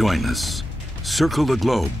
Join us. Circle the globe.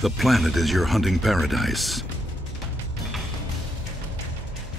The planet is your hunting paradise.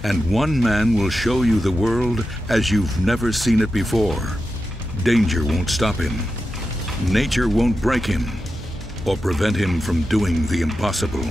And one man will show you the world as you've never seen it before. Danger won't stop him. Nature won't break him or prevent him from doing the impossible.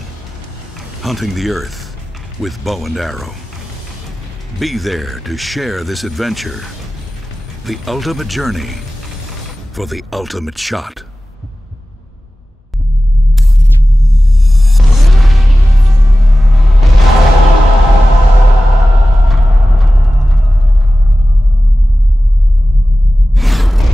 Hunting the earth with bow and arrow. Be there to share this adventure. The ultimate journey for the ultimate shot.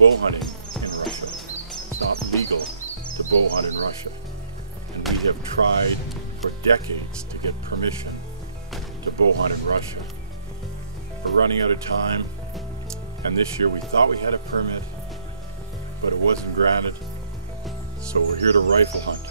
Bow hunting in Russia. It's not legal to bow hunt in Russia. And we have tried for decades to get permission to bow hunt in Russia. We're running out of time, and this year we thought we had a permit, but it wasn't granted. So we're here to rifle hunt.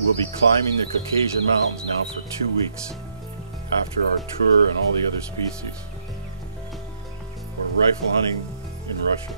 We'll be climbing the Caucasian Mountains now for two weeks after our tur and all the other species. We're rifle hunting in Russia.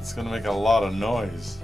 It's gonna make a lot of noise.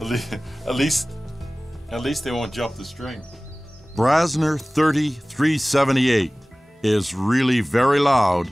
At least, at least, at least they won't jump the string. Brasner 3378 is really very loud,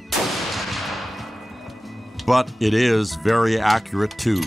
but it is very accurate too.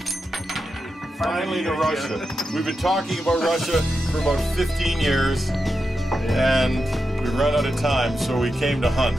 Finally to Russia. We've been talking about Russia for about 15 years, and we run out of time, so we came to hunt.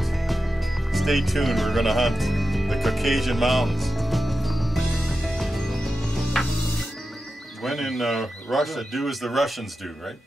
Stay tuned, we're gonna hunt the Caucasian Mountains. In uh, Russia, do as the Russians do, right?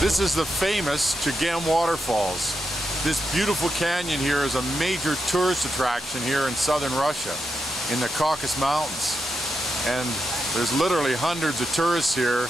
This is the famous Chegem Waterfalls. This beautiful canyon here is a major tourist attraction here in southern Russia, in the Caucasus Mountains. And there's literally hundreds of tourists here.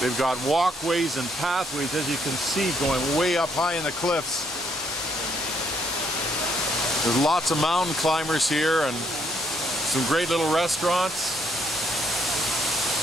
They've got walkways and pathways, as you can see, going way up high in the cliffs. There's lots of mountain climbers here and some great little restaurants.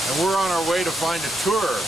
And we're on our way to find a tur.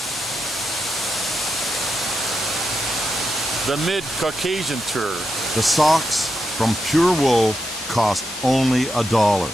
The Mid-Caucasian Tur. The socks from pure wool cost only a dollar.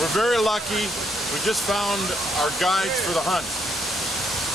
We're very lucky. We just found our guides for the hunt.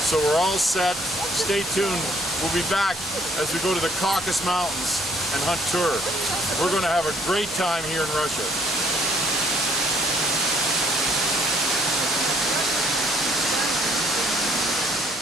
So we're all set. Stay tuned. We'll be back as we go to the Caucasus Mountains and hunt tur. We're going to have a great time here in Russia.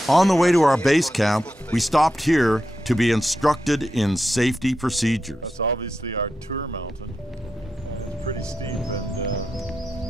On the way to our base camp, we stopped here to be instructed in safety procedures. That's obviously our tur mountain. It's pretty steep and uh,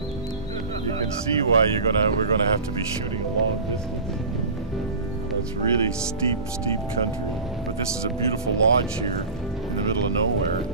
you can see why you're gonna we're gonna have to be shooting long distance. It's really steep, steep country. But this is a beautiful lodge here in the middle of nowhere.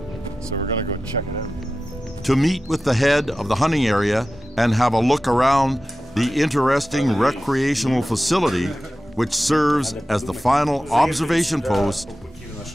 So we're gonna go check it out. To meet with the head of the hunting area and have a look around the interesting recreational facility which serves as the final observation post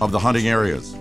of the hunting areas.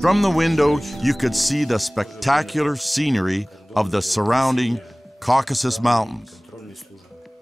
From the window, you could see the spectacular scenery of the surrounding Caucasus Mountains.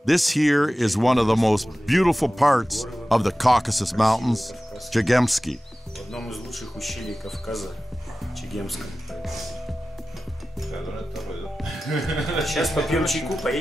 This here is one of the most beautiful parts of the Caucasus Mountains, Chigemsky.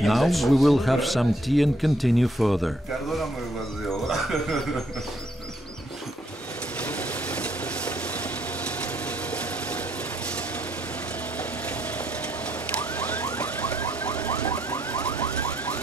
Now дальше. we will have some tea and continue further.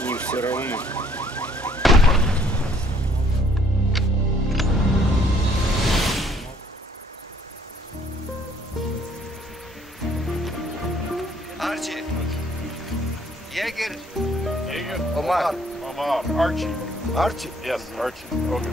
Не все равно. Archie. Jäger. Jäger. Omar. him off. Archie. Archie. Yes, Archie. Okay.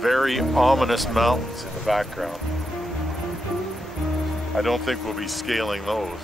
Very ominous mountains in the background. I don't think we'll be scaling those.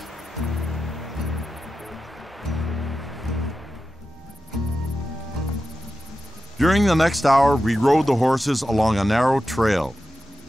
During the next hour, we rode the horses along a narrow trail,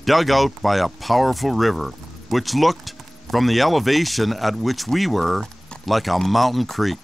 dug out by a powerful river, which looked, from the elevation at which we were, like a mountain creek.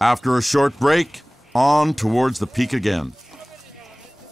After a short break, on towards the peak again.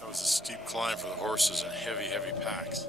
That was a steep climb for the horses and heavy, heavy packs.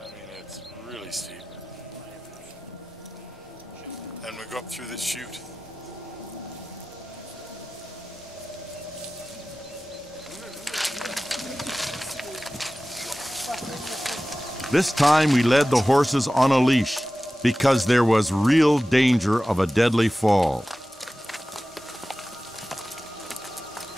I mean, it's really steep. And we go up through this chute. This time we led the horses on a leash because there was real danger of a deadly fall.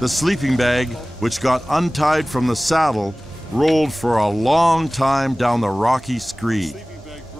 The sleeping bag, which got untied from the saddle, rolled for a long time down the rocky scree.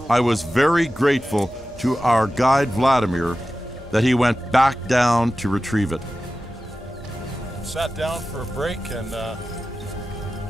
I was very grateful to our guide Vladimir that he went back down to retrieve it. Sat down for a break and uh,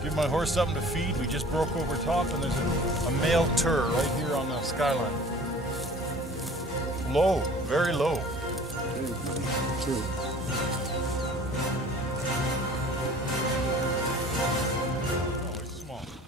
give my horse something to feed. We just broke over top and there's a, a male tur right here on the skyline. Low, very low.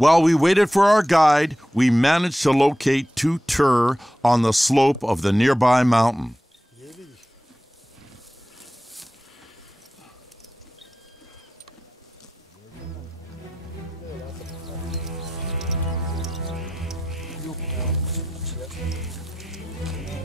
While we waited for our guide, we managed to locate two tur on the slope of the nearby mountain.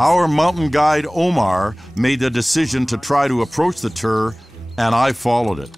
Our mountain guide Omar made the decision to try to approach the tur, and I followed it.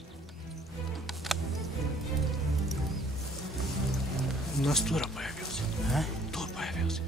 У нас тура появился. А? Тур появился.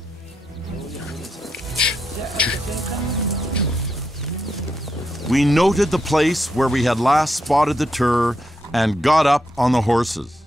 We noted the place where we had last spotted the tur and got up on the horses.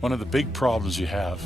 One of the big problems you have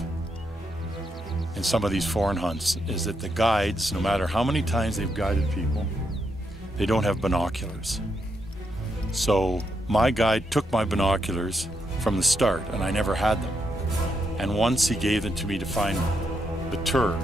in some of these foreign hunts is that the guides, no matter how many times they've guided people, they don't have binoculars. So my guide took my binoculars from the start, and I never had them. And once he gave them to me to find the tur,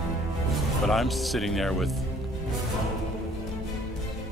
but I'm sitting there with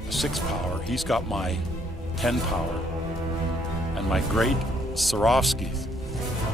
a six power. He's got my 10 power and my great Swarovskis.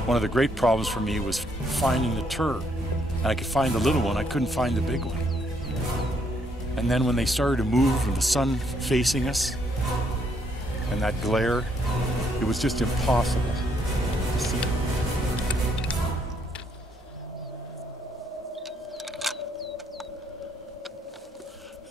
One of the great problems for me was finding the tur. And I could find the little one, I couldn't find the big one. And then when they started to move with the sun facing us and that glare, it was just impossible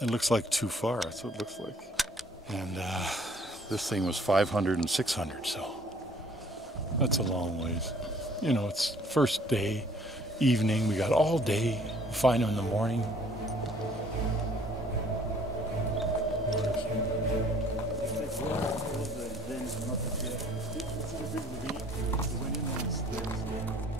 It looks like too far, that's what it looks like. And uh, this thing was 500 and 600, so that's a long ways. You know, it's first day, evening, we got all day, find them in the morning.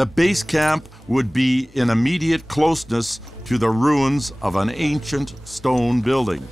The base camp would be in immediate closeness to the ruins of an ancient stone building.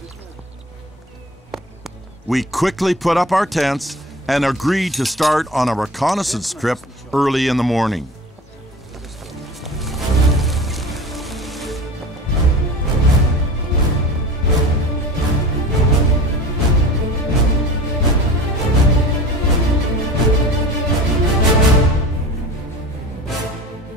We quickly put up our tents and agreed to start on a reconnaissance trip early in the morning.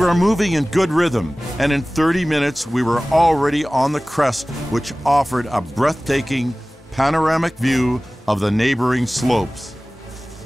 Were moving in good rhythm, and in 30 minutes we were already on the crest, which offered a breathtaking panoramic view of the neighboring slopes.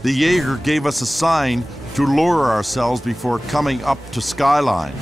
the Jaeger gave us a sign to lower ourselves before coming up to skyline.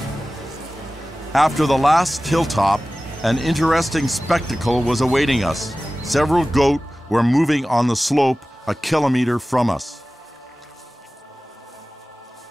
After the last hilltop, an interesting spectacle was awaiting us. Several goat were moving on the slope a kilometer from us.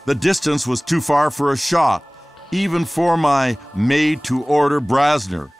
The distance was too far for a shot, even for my made to order Brasner.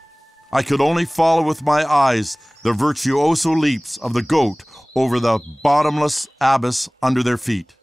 I could only follow with my eyes the virtuoso leaps of the goat over the bottomless abyss under their feet.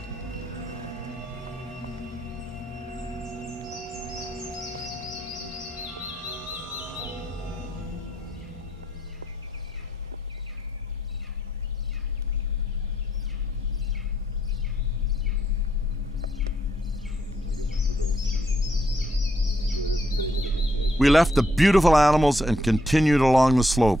We left the beautiful animals and continued along the slope.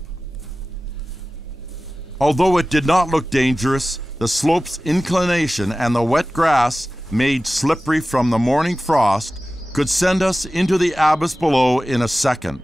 Although it did not look dangerous, the slope's inclination and the wet grass, made slippery from the morning frost, could send us into the abyss below in a second.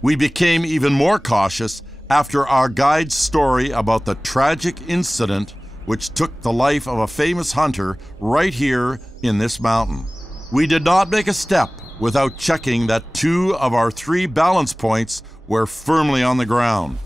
We became even more cautious after our guide's story about the tragic incident which took the life of a famous hunter right here in this mountain. We did not make a step without checking that two of our three balance points were firmly on the ground.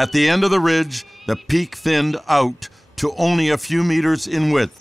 At the end of the ridge, the peak thinned out to only a few meters in width,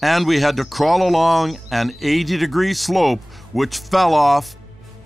and we had to crawl along an 80 degree slope which fell off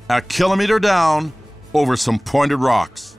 a kilometer down over some pointed rocks.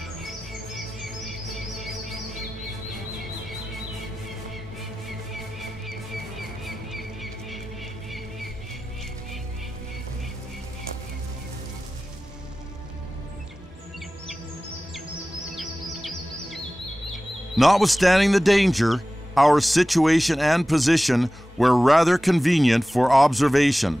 Notwithstanding the danger, our situation and position were rather convenient for observation,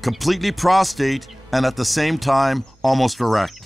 completely prostrate and at the same time almost erect.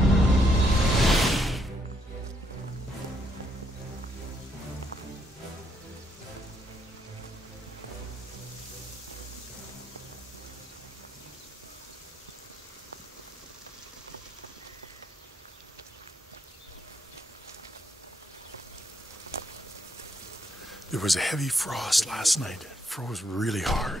There was a heavy frost last night. It froze really hard.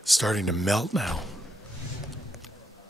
It's starting to melt now.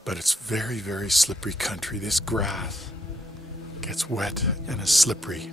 But it's very, very slippery country. This grass gets wet and is slippery.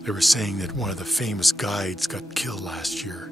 They were saying that one of the famous guides got killed last year.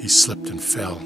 He slipped and fell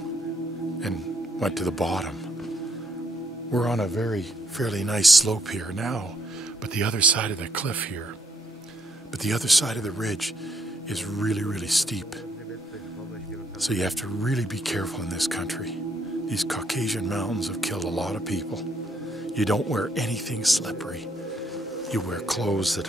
and went to the bottom. We're on a very fairly nice slope here now, but the other side of the cliff here but the other side of the ridge is really, really steep. So you have to really be careful in this country. These Caucasian mountains have killed a lot of people. You don't wear anything slippery. you wear clothes that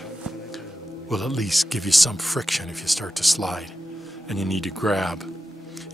will at least give you some friction if you start to slide and you need to grab.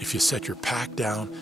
If you set your pack down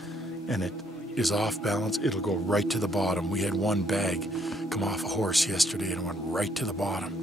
and it is off balance, it'll go right to the bottom. We had one bag come off a horse yesterday and it went right to the bottom.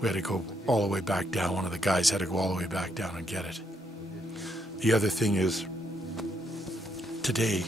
We had to go all the way back down. One of the guys had to go all the way back down and get it. The other thing is, today,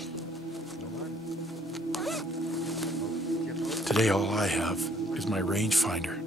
today all I have is my rangefinder.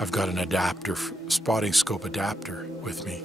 I've got an adapter, spotting scope adapter with me,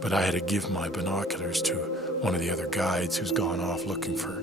but I had to give my binoculars to one of the other guides who's gone off looking for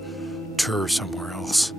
tur somewhere else.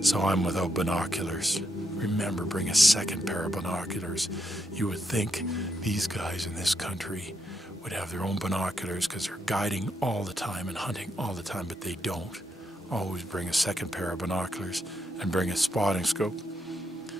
So I'm without binoculars. Remember, bring a second pair of binoculars. You would think these guys in this country would have their own binoculars because they're guiding all the time and hunting all the time, but they don't. Always bring a second pair of binoculars and bring a spotting scope.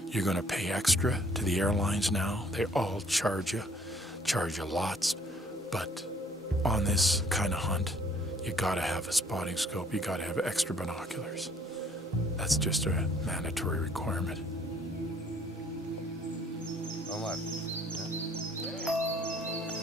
You're going to pay extra to the airlines now. They all charge you, charge you lots. But on this kind of hunt, you got to have a spotting scope. You got to have extra binoculars. That's just a mandatory requirement. Комар. Да?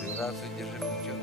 Ты раз держи плечо.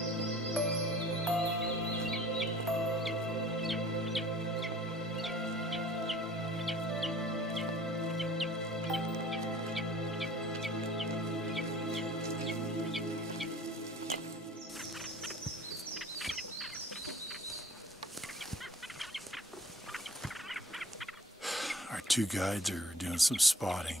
Two guides are doing some spotting.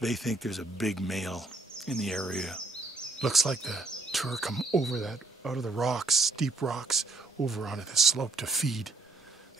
They think there's a big male in the area. Looks like the tur come over that, out of the rocks, steep rocks, over onto the slope to feed.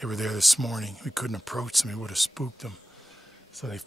They were there this morning. We couldn't approach them. We would have spooked them. So they,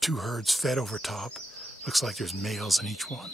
two herds fed over top. Looks like there's males in each one.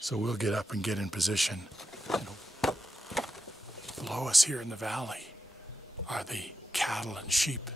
So we'll get up and get in position. Below us here in the valley are the cattle and sheep.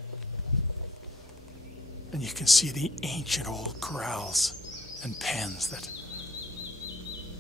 And you can see the ancient old corrals and pens that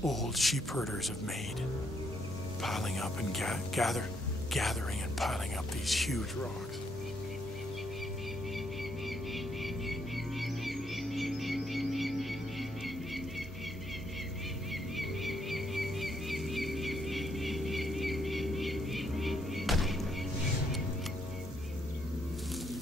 old sheep herders have made, piling up and ga- gather, gathering and piling up these huge rocks.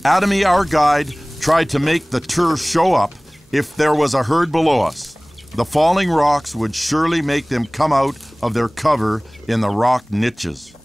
Adamy, our guide, tried to make the tur show up if there was a herd below us. The falling rocks would surely make them come out of their cover in the rock niches.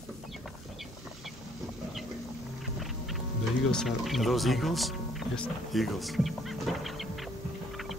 The eagles are. Are those eagles? Yes. Eagles.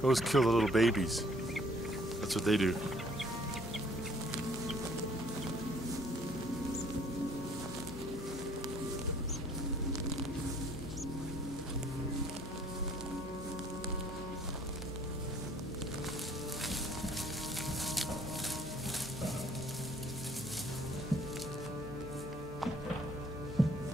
Those kill the little babies. That's what they do.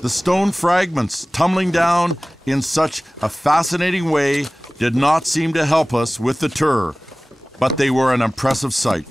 The stone fragments tumbling down in such a fascinating way did not seem to help us with the tur, but they were an impressive sight.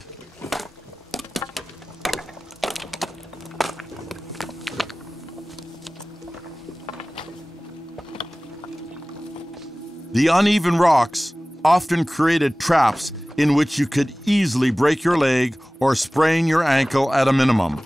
The uneven rocks often created traps in which you could easily break your leg or sprain your ankle at a minimum.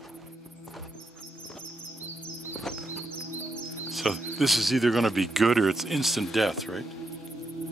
This is either going to be good or it's instant death, right?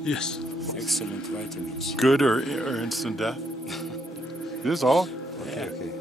Yes. Excellent vitamins. Good or, or instant death? this all? Okay, yeah. okay.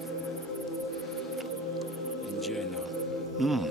Enjoy now. Hmm.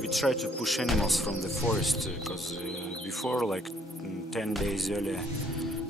We try to push animals from the forest uh, because uh, before, like mm, 10 days earlier,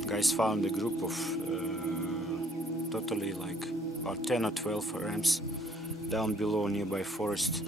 guys found a group of uh, totally like about 10 or 12 rams down below nearby forest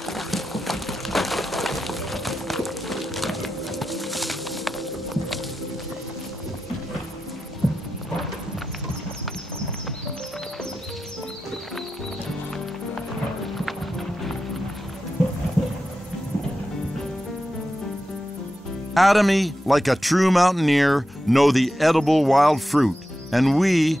Atomy, like a true mountaineer, know the edible wild fruit, and we,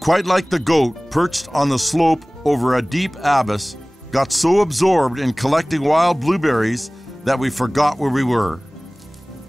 quite like the goat perched on the slope over a deep abyss, got so absorbed in collecting wild blueberries that we forgot where we were.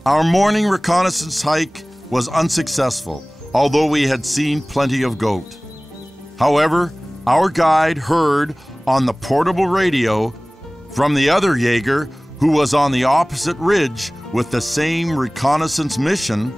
Our morning reconnaissance hike was unsuccessful, although we had seen plenty of goat. However, our guide heard on the portable radio from the other Jaeger who was on the opposite ridge with the same reconnaissance mission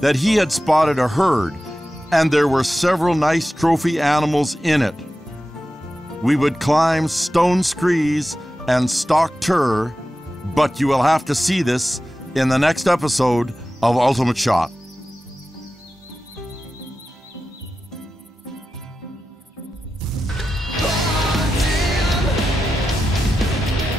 that he had spotted a herd and there were several nice trophy animals in it. We would climb stone screes and stalk tur, but you will have to see this in the next episode of Ultimate Shot.